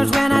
times when I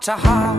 ta-ha.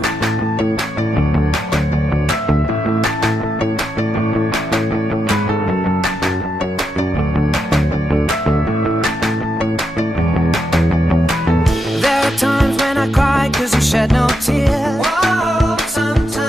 cause you shed no tears Whoa,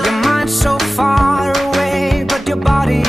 Your mind's so far away, but your body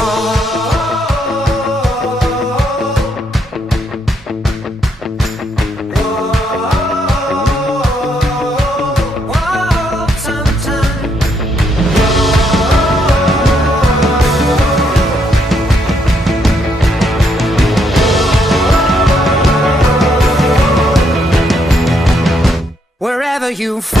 wherever you fall.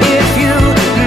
If you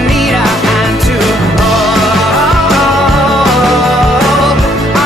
need a hand to hold,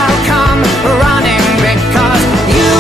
I'll come running because you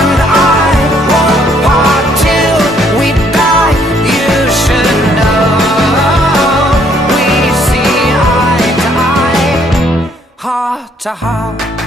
and I won't part till we die. You should know we see eye to eye, heart to heart.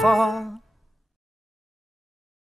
Fall.